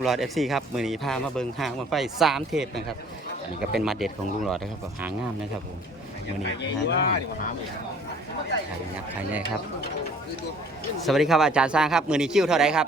ลุงหลอด FC ครับมือนี้พามาเบิงหางมันไฟสามเทปนะครับ อันนี้ก็เป็นมาเด็ดของลุงหลอดนะครับหางงามนะครับผมมือนี้หางงามขายยักษ์ขายใหญ่ครับ สวัสดีครับอาจารย์สร้างครับมือนี้คิวเท่าไหร่ครับ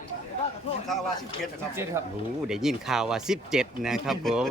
ข้าวว่าสิบเจ็ดนะครับเจ็ดครับโอ้ได้ยินข่าวว่า 17 นะครับผม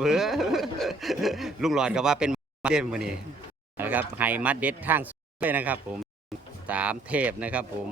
ลุงหลอดก็ว่าเป็นมาเด็ดมือนี้นะครับไฮมัดเด็ดทางเลยนะครับผม สามเทพนะครับ ผม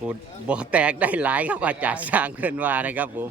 ปูดบ่อแตกได้หลายครับอาจารย์สร้างขึ้นว่านะครับ ผม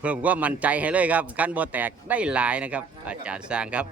เพิ่มก็มั่นใจให้เลยครับกันบ่อแตกได้หลายนะครับ อาจารย์สร้างครับ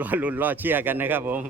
รอรุ่นรอเชียร์กันนะครับ ผม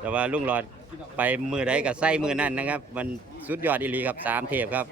แต่ว่าลุงหลอดไปมือใดกับไส้มือนั่นนะครับ มันสุดยอดอีหลีครับสามเทพครับ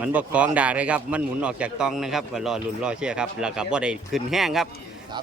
มันบกกองดากเลยครับ มันหมุนออกจากตองนะครับว่ารอรุ่นรอเชียร์ครับแล้วก็บ่ได้ขึ้นแห้งครับ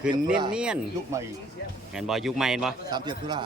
ขึ้นเนียนยุคใหม่ๆแม่นบ่ยุคใหม่เห็นบ่สามเทียบสุรา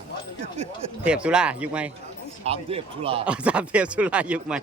เทพสุรายุคใหม่สามเทียบสุราเอาสามเทพสุรายุคใหม่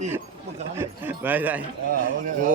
นี่มึงกำลังไม่ใช่เออเอาเนี่ยโอ้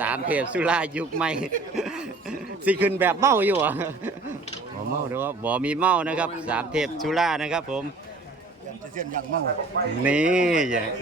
สามเทพสุรายุคใหม่ สิขึ้นแบบเมาอยู่อะบ่เมาเด้อบ่มีเมานะครับสามเทพสุรานะครับผมยังจะเส้นยังเมานี่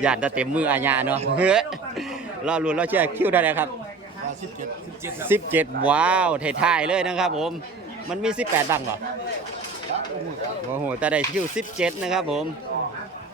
ญาติเต็มมืออาญาเนาะเฮ้ยรอลุ้นรอเชื่อคิวได้เลยครับ สิบเจ็ดสิบเจ็ด17ว้าวถ่ายๆเลยนะครับผม มันมี18บ้างเหรอโอ้โหแต่ได้คิว17นะครับผม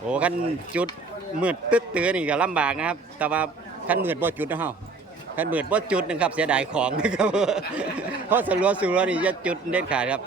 โอ้กันจุดมืดตึ๊ดตื้อนี่ก็ลำบากนะครับ แต่ว่าคันมืดบ่จุดนะเฮาคันมืดบ่จุดนะครับเสียดายของนะครับเพราะสลัวสุรนี่จะจุดเด็ดขาดครับ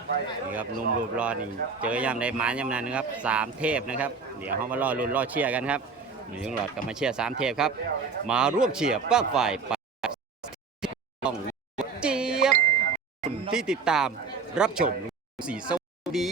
นี่ครับนุ่มรูปรอนี่เจอยามใดหมายามนั้นนะครับสามเทพนะครับ เดี๋ยวเฮามารอลุ้นรอเชียร์กันครับนี่ลุงหลอดก็มาเชียร์สามเทพครับ มาร่วมเชียร์ป้างฝ่ายป ของเจี๊ยบที่ติดตามรับชมสีสวัสดี